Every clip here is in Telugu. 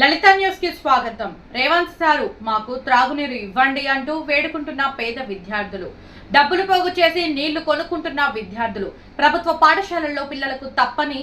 లలిత న్యూస్కి స్వాగతం. రేవంత్ సారు మాకు త్రాగునీరు ఇవ్వండి అంటూ వేడుకుంటున్న పేద విద్యార్థులు. డబ్బులు పోగు చేసి నీళ్ళు కొనుక్కుంటున్న విద్యార్థులు. ప్రభుత్వ పాఠశాలల్లో పిల్లలకు తప్పని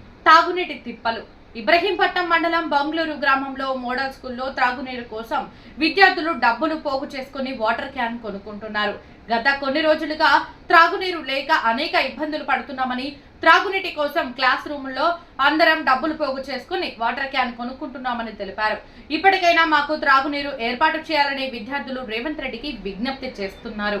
తాగునీటి తిప్పలు. ఇబ్రహీంపట్నం మండలం బెంగళూరు గ్రామంలో మోడల్ స్కూల్లో త్రాగునీరు కోసం విద్యార్థులు డబ్బులు పోగు చేసుకుని వాటర్ క్యాన్ కొనుక్కుంటున్నారు. గత కొన్ని రోజులుగా త్రాగునీరు లేక అనేక ఇబ్బందులు పడుతున్నామని త్రాగునీటి కోసం క్లాస్ రూముల్లో అందరం డబ్బులు పోగు చేసుకుని వాటర్ క్యాన్ కొనుక్కుంటున్నామని తెలిపారు. ఇప్పటికైనా మాకు త్రాగునీరు ఏర్పాటు చేయాలని విద్యార్థులు రేవంత్ రెడ్డికి విజ్ఞప్తి చేస్తున్నారు.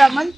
రమణ్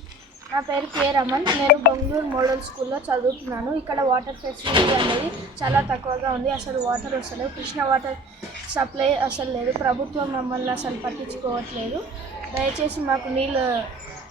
నా పేరు కే రమణ్ నేను బెంగళూరు మోడల్ స్కూల్లో చదువుతున్నాను. ఇక్కడ వాటర్ ఫెసిలిటీ అనేది చాలా తక్కువగా ఉంది. అసలు వాటర్ వస్తలేదు కృష్ణ వాటర్ సప్లై అసలు లేదు. ప్రభుత్వం మమ్మల్ని అసలు పట్టించుకోవట్లేదు. దయచేసి మాకు నీళ్ళు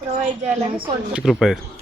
ప్రొవైడ్ చేయాలని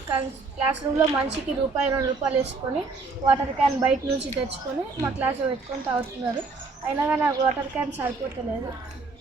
కానీ క్లాస్ రూమ్లో మనిషికి రూపాయి రెండు రూపాయలు వేసుకొని వాటర్ క్యాన్ బయట నుంచి తెచ్చుకొని మా క్లాస్లో పెట్టుకొని తాగుతున్నారు. అయినా కానీ ఆ వాటర్ క్యాన్ సరిపోతలేదు.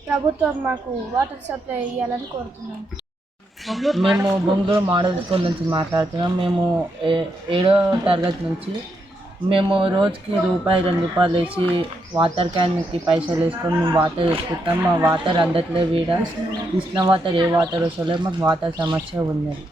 ప్రభుత్వం మాకు వాటర్ సప్లై ఇవ్వాలని కోరుతున్నాను మేము బొంగళూరు మోడల్ స్కూల్ నుంచి మాట్లాడుతున్నాం. మేము ఏ- ఏడో తరగతి నుంచి మేము రోజుకి రూపాయి రెండు రూపాయలు వేసి వాటర్ క్యాన్కి పైసలు వేసుకొని మేము వాటర్ తెచ్చుకుంటాం మా వాటర్ అందట్లేదు వీడ. కృష్ణ వాటర్ ఏ వాటర్ వస్తలేదు మాకు వాటర్ సమస్య ఉన్నది.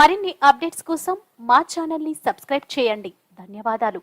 మరిన్ని అప్డేట్స్ కోసం మా ఛానల్ని సబ్స్క్రైబ్ చేయండి. ధన్యవాదాలు.